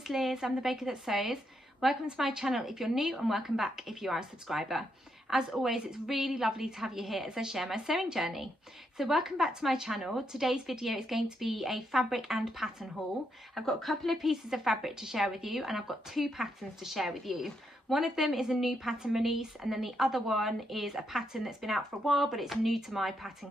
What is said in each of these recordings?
name's Liz, I'm the baker that sews. Welcome to my channel if you're new and welcome back if you are a subscriber. As always, it's really lovely to have you here as I share my sewing journey. So welcome back to my channel. Today's video is going to be a fabric and pattern haul. I've got a couple of pieces of fabric to share with you and I've got two patterns to share with you. One of them is a new pattern release and then the other one is a pattern that's been out for a while but it's new to my pattern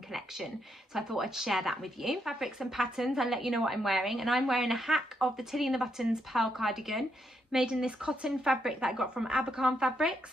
collection. So I thought I'd share that with you. Fabrics and patterns, I'll let you know what I'm wearing. And I'm wearing a hack of the Tilly and the Buttons pearl cardigan made in this cotton fabric that I got from Abercarn Fabrics.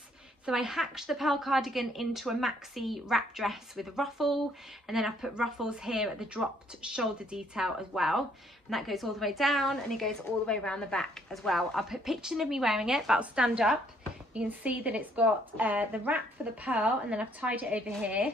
So I hacked the pearl cardigan into a maxi wrap dress with a ruffle and then I've put ruffles here at the dropped shoulder detail as well. And that goes all the way down and it goes all the way around the back as well. I'll put pictures of me wearing it, but I'll stand up. You can see that it's got uh, the wrap for the pearl and then I've tied it over here.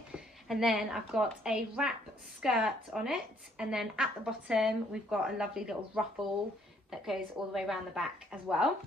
And then I've got a wrap skirt on it. And then at the bottom, we've got a lovely little ruffle that goes all the way around the back as well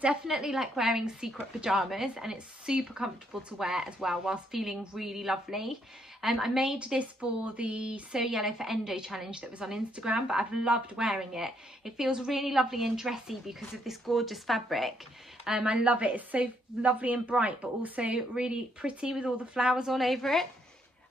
definitely like wearing secret pajamas and it's super comfortable to wear as well whilst feeling really lovely. Um, I made this for the Sew Yellow for Endo challenge that was on Instagram but I've loved wearing it. It feels really lovely and dressy because of this gorgeous fabric. Um, I love it. It's so lovely and bright but also really pretty with all the flowers all over it.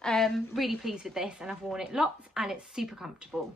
Um, really pleased with this and I've worn it lots and it's super comfortable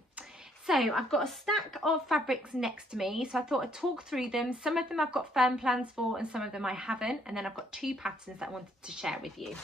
so I've got a stack of fabrics next to me. So I thought I'd talk through them. Some of them I've got firm plans for and some of them I haven't. And then I've got two patterns that I wanted to share with you.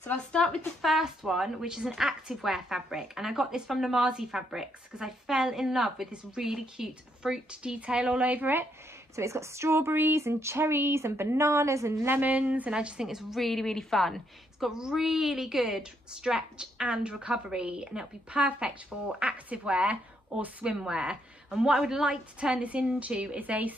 So I'll start with the first one, which is an activewear fabric. And I got this from Lamazi Fabrics because I fell in love with this really cute fruit detail all over it. So it's got strawberries and cherries and bananas and lemons and I just think it's really, really fun. It's got really good stretch and recovery and it'll be perfect for active wear or swimwear. And what I would like to turn this into is a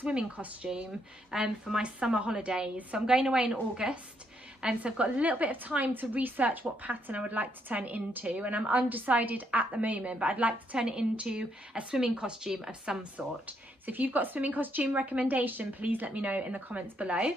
swimming costume um, for my summer holidays. So I'm going away in August and so I've got a little bit of time to research what pattern I would like to turn into and I'm undecided at the moment but I'd like to turn it into a swimming costume of some sort. So if you've got swimming costume recommendation, please let me know in the comments below.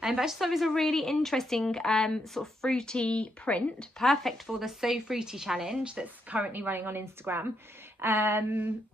Um, but I just thought it was a really interesting um, sort of fruity print, perfect for the So Fruity challenge that's currently running on Instagram. Um,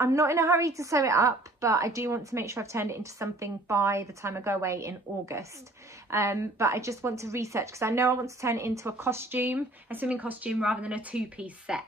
I'm not in a hurry to sew it up, but I do want to make sure I've turned it into something by the time I go away in August. Um, but I just want to research because I know I want to turn it into a costume, a swimming costume rather than a two-piece set.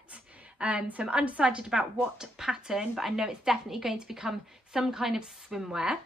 Um, so I'm undecided about what pattern, but I know it's definitely going to become some kind of swimwear.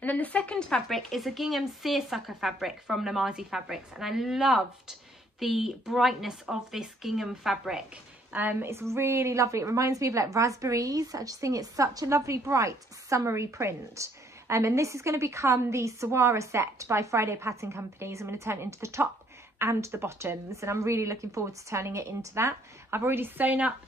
And then the second fabric is a gingham seersucker fabric from Lamazi Fabrics. And I loved the brightness of this gingham fabric. Um, it's really lovely. It reminds me of like raspberries. I just think it's such a lovely, bright, summery print. Um, and this is going to become the Saguaro set by Friday Pattern Company's. I'm going to turn it into the top and the bottoms and I'm really looking forward to turning it into that. I've already sewn up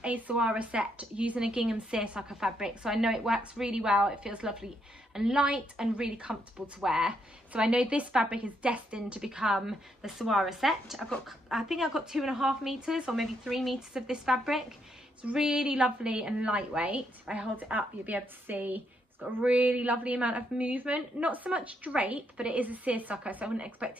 a Saguaro set using a gingham seersucker fabric so I know it works really well. It feels lovely and light and really comfortable to wear. So I know this fabric is destined to become the Saguaro set. I've got, I think I've got two and a half meters or maybe three meters of this fabric. It's really lovely and lightweight. If I hold it up, you'll be able to see it's got a really lovely amount of movement. Not so much drape, but it is a seersucker, so I wouldn't expect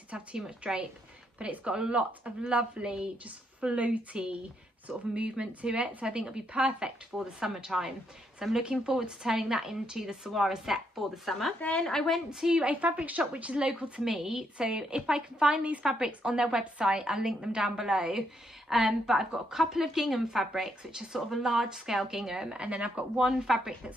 it to have too much drape but it's got a lot of lovely, just floaty sort of movement to it. So I think it'll be perfect for the summertime. So I'm looking forward to turning that into the Saguaro set for the summer. Then I went to a fabric shop which is local to me. So if I can find these fabrics on their website, I'll link them down below. Um, but I've got a couple of gingham fabrics, which are sort of a large scale gingham. And then I've got one fabric that's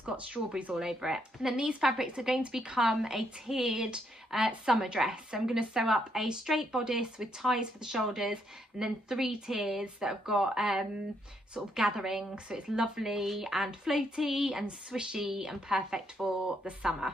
got strawberries all over it. And then these fabrics are going to become a tiered uh, summer dress. So I'm going to sew up a straight bodice with ties for the shoulders and then three tiers that have got um, sort of gathering. So it's lovely and floaty and swishy and perfect for the summer.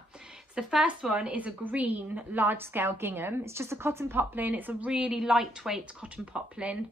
So the first one is a green large scale gingham. It's just a cotton poplin. It's a really lightweight cotton poplin.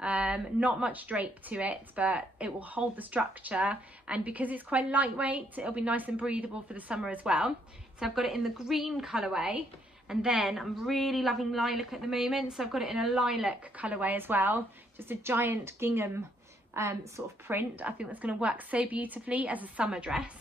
Um, not much drape to it, but it will hold the structure. And because it's quite lightweight, it'll be nice and breathable for the summer as well. So I've got it in the green colourway. And then I'm really loving lilac at the moment. So I've got it in a lilac colourway as well. Just a giant gingham um, sort of print. I think that's going to work so beautifully as a summer dress.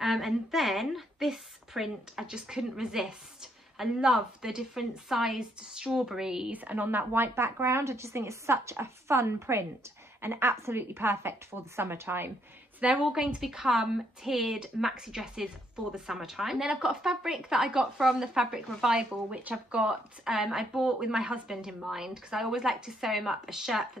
Um, and then this print, I just couldn't resist. I love the different sized strawberries and on that white background. I just think it's such a fun print and absolutely perfect for the summertime. They're all going to become tiered maxi dresses for the summertime. And then I've got a fabric that I got from the Fabric Revival, which I've got, um, I bought with my husband in mind because I always like to sew him up a shirt for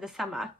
the summer.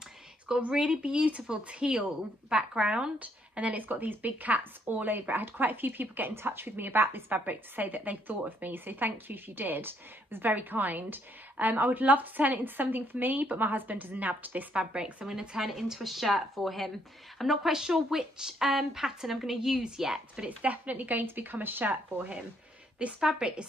It's got a really beautiful teal background and then it's got these big cats all over it. I had quite a few people get in touch with me about this fabric to say that they thought of me, so thank you if you did. It was very kind. Um, I would love to turn it into something for me, but my husband has nabbed this fabric, so I'm going to turn it into a shirt for him. I'm not quite sure which um, pattern I'm going to use yet, but it's definitely going to become a shirt for him. This fabric is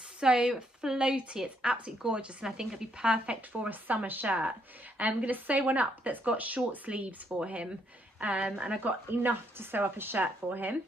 so floaty, it's absolutely gorgeous and I think it'd be perfect for a summer shirt. I'm going to sew one up that's got short sleeves for him um, and I've got enough to sew up a shirt for him.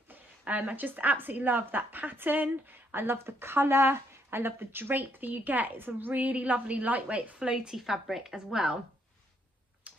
Um, I just absolutely love that pattern. I love the colour. I love the drape that you get. It's a really lovely lightweight floaty fabric as well.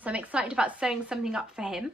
So I'm excited about sewing something up for him.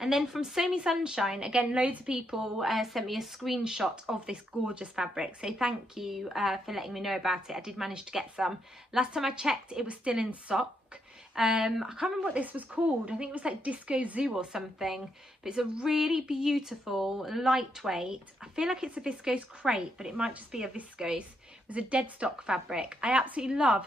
And then from Sew Me Sunshine, again, loads of people uh, sent me a screenshot of this gorgeous fabric. So thank you uh, for letting me know about it. I did manage to get some. Last time I checked, it was still in stock. Um, I can't remember what this was called. I think it was like Disco Zoo or something. But it's a really beautiful, lightweight. I feel like it's a viscose crepe, but it might just be a viscose. Was a dead stock fabric. I absolutely love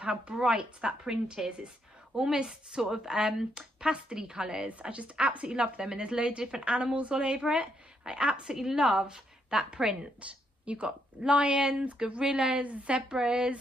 how bright that print is. It's almost sort of um, pastel colours. I just absolutely love them. And there's loads of different animals all over it. I absolutely love that print. You've got lions, gorillas, zebras,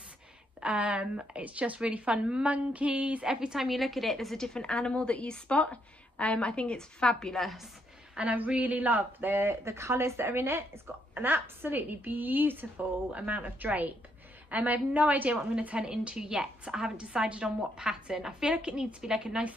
um, it's just really fun. Monkeys, every time you look at it, there's a different animal that you spot. Um, I think it's fabulous. And I really love the, the colours that are in it. It's got an absolutely beautiful amount of drape. Um, I have no idea what I'm going to turn it into yet. I haven't decided on what pattern. I feel like it needs to be like a nice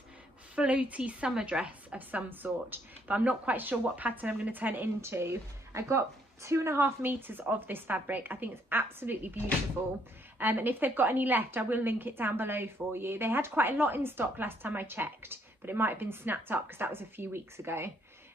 floaty summer dress of some sort. But I'm not quite sure what pattern I'm going to turn it into. I got two and a half meters of this fabric. I think it's absolutely beautiful. Um, and if they've got any left, I will link it down below for you. They had quite a lot in stock last time I checked, but it might have been snapped up because that was a few weeks ago.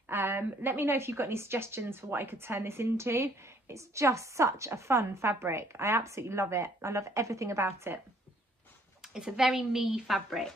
Um, let me know if you've got any suggestions for what I could turn this into. It's just such a fun fabric. I absolutely love it. I love everything about it. It's a very me fabric.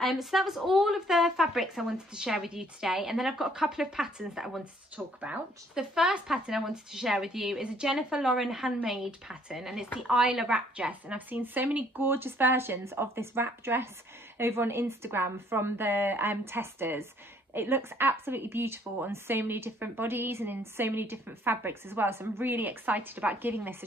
Um, so that was all of the fabrics I wanted to share with you today. And then I've got a couple of patterns that I wanted to talk about. The first pattern I wanted to share with you is a Jennifer Lauren handmade pattern. And it's the Isla wrap dress. And I've seen so many gorgeous versions of this wrap dress over on Instagram from the um, testers. It looks absolutely beautiful on so many different bodies and in so many different fabrics as well. So I'm really excited about giving this a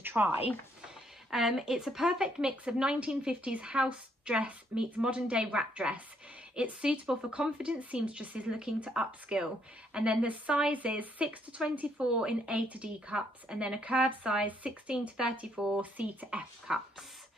try. Um, it's a perfect mix of 1950s house dress meets modern day wrap dress. It's suitable for confident seamstresses looking to upskill. And then the sizes 6 to 24 in A to D cups and then a curved size 16 to 34 C to F cups.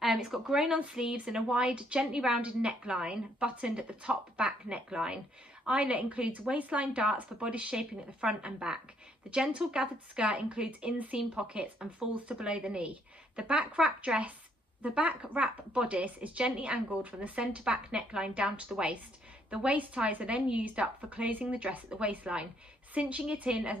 Um, it's got grown on sleeves and a wide, gently rounded neckline, buttoned at the top back neckline. Isla includes waistline darts for body shaping at the front and back. The gentle gathered skirt includes inseam pockets and falls to below the knee. The back wrap dress, the back wrap bodice is gently angled from the centre back neckline down to the waist. The waist ties are then used up for closing the dress at the waistline, cinching it in as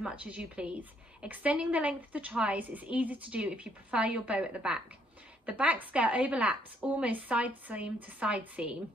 much as you please. Extending the length of the ties is easy to do if you prefer your bow at the back. The back skirt overlaps almost side seam to side seam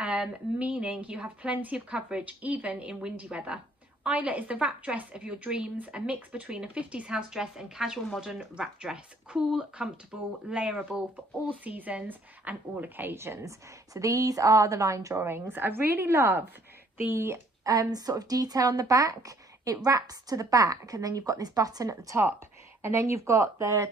um, meaning you have plenty of coverage even in windy weather. Isla is the wrap dress of your dreams, a mix between a 50s house dress and casual modern wrap dress. Cool, comfortable, layerable for all seasons and all occasions. So these are the line drawings. I really love the um, sort of detail on the back. It wraps to the back and then you've got this button at the top and then you've got the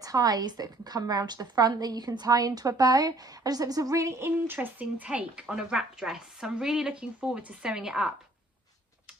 ties that can come around to the front that you can tie into a bow. I just thought it was a really interesting take on a wrap dress. So I'm really looking forward to sewing it up.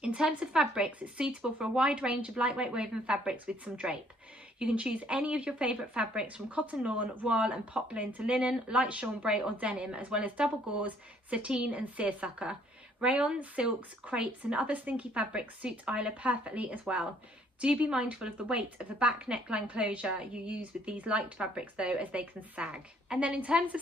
In terms of fabrics, it's suitable for a wide range of lightweight woven fabrics with some drape. You can choose any of your favourite fabrics from cotton lawn, voile and poplin to linen, light chambray or denim, as well as double gauze, sateen and seersucker. Rayon, silks, crepes and other slinky fabrics suit Isla perfectly as well. Do be mindful of the weight of the back neckline closure you use with these light fabrics though as they can sag. And then in terms of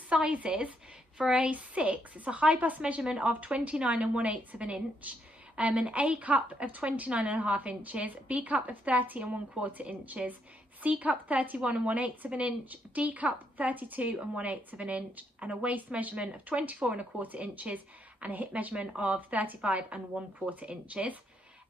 sizes, for a 6 it's a high bust measurement of 29 and 1 8 of an inch. um, an A cup of 29 and a half inches, B cup of 30 and one quarter inches, C cup 31 and 1 8 of an inch, D cup 32 and 1 8 of an inch, and a waist measurement of 24 and a quarter inches, and a hip measurement of 35 and 1 quarter inches.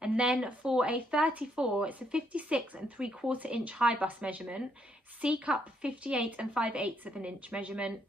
And then for a 34, it's a 56 and 3 quarter inch high bust measurement, C cup 58 and 5 eighths of an inch measurement,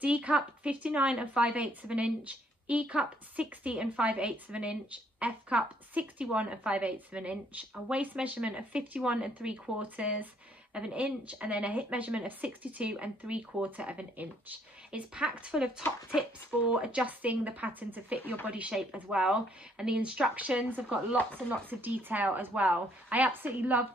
D cup 59 and 5 eighths of an inch, E cup 60 and 5 eighths of an inch, F cup 61 and 5 eighths of an inch, a waist measurement of 51 and 3 quarters, of an inch and then a hip measurement of 62 and 3 quarter of an inch. It's packed full of top tips for adjusting the pattern to fit your body shape as well. And the instructions have got lots and lots of detail as well. I absolutely love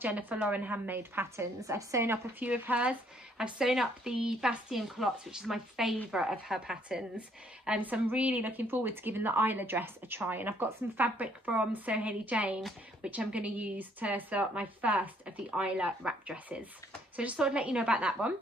Jennifer Lauren handmade patterns. I've sewn up a few of hers. I've sewn up the Bastien culottes, which is my favourite of her patterns. Um, so I'm really looking forward to giving the Isla dress a try. And I've got some fabric from Sew Hayley Jane, which I'm going to use to sew up my first of the Isla wrap dresses. So I just thought I'd let you know about that one.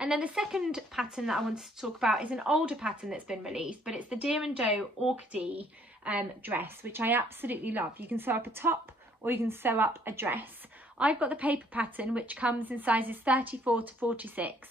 And then the second pattern that I wanted to talk about is an older pattern that's been released, but it's the Deer and Doe Orchidee um, dress, which I absolutely love. You can sew up a top or you can sew up a dress. I've got the paper pattern, which comes in sizes 34 to 46.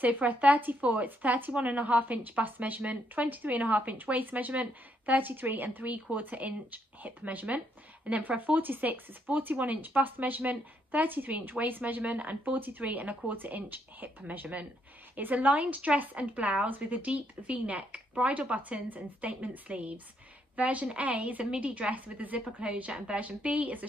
So for a 34, it's 31 and a half inch bust measurement, 23 and a half inch waist measurement, 33 and three quarter inch hip measurement. And then for a 46, it's 41 inch bust measurement, 33 inch waist measurement and 43 and a quarter inch hip measurement. It's a lined dress and blouse with a deep v-neck, bridal buttons and statement sleeves. Version A is a midi dress with a zipper closure and version B is a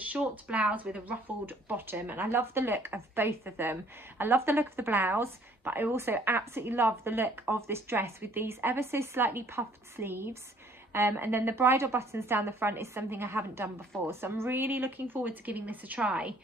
short blouse with a ruffled bottom and I love the look of both of them. I love the look of the blouse but I also absolutely love the look of this dress with these ever so slightly puffed sleeves um, and then the bridal buttons down the front is something I haven't done before so I'm really looking forward to giving this a try.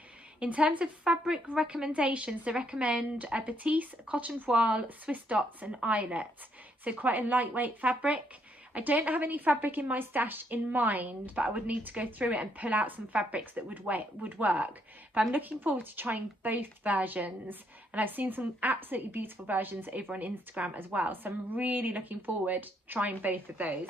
In terms of fabric recommendations, they recommend a Batiste, cotton voile, Swiss dots and eyelet. So quite a lightweight fabric. I don't have any fabric in my stash in mind, but I would need to go through it and pull out some fabrics that would would work. But I'm looking forward to trying both versions. And I've seen some absolutely beautiful versions over on Instagram as well. So I'm really looking forward to trying both of those.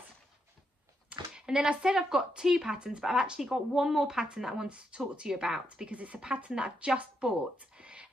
And then I said I've got two patterns, but I've actually got one more pattern that I wanted to talk to you about because it's a pattern that I've just bought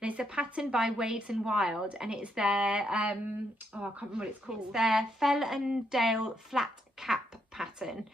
and it's a pattern by Waves and Wild and it's their um oh I can't remember what it's called it's their Fell and Dale flat cap pattern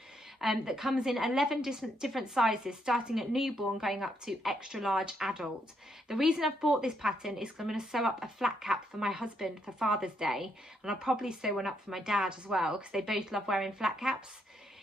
um, that comes in 11 different, different sizes starting at newborn going up to extra large adult. The reason I've bought this pattern is because I'm going to sew up a flat cap for my husband for Father's Day and I'll probably sew one up for my dad as well because they both love wearing flat caps.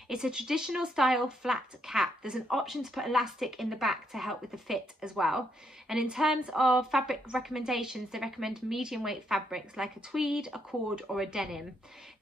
It's a traditional style flat cap. There's an option to put elastic in the back to help with the fit as well. And in terms of fabric recommendations, they recommend medium weight fabrics like a tweed, a cord or a denim.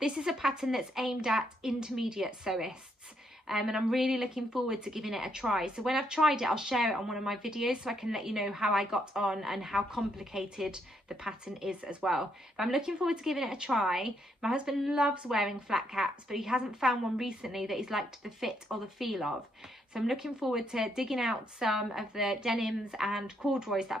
This is a pattern that's aimed at intermediate sewists um, and I'm really looking forward to giving it a try. So when I've tried it, I'll share it on one of my videos so I can let you know how I got on and how complicated the pattern is as well. But I'm looking forward to giving it a try. My husband loves wearing flat caps, but he hasn't found one recently that he's liked the fit or the feel of. So I'm looking forward to digging out some of the denims and corduroys that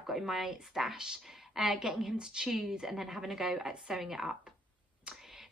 I've got in my stash, uh, getting him to choose and then having a go at sewing it up.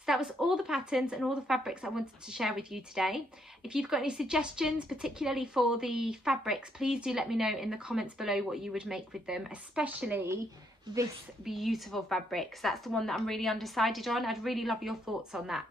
So that was all the patterns and all the fabrics I wanted to share with you today. If you've got any suggestions, particularly for the fabrics, please do let me know in the comments below what you would make with them, especially this beautiful fabric. So that's the one that I'm really undecided on. I'd really love your thoughts on that.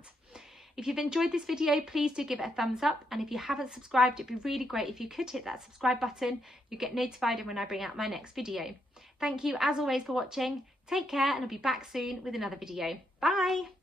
If you've enjoyed this video, please do give it a thumbs up. And if you haven't subscribed, it'd be really great if you could hit that subscribe button. You get notified when I bring out my next video. Thank you as always for watching. Take care and I'll be back soon with another video. Bye.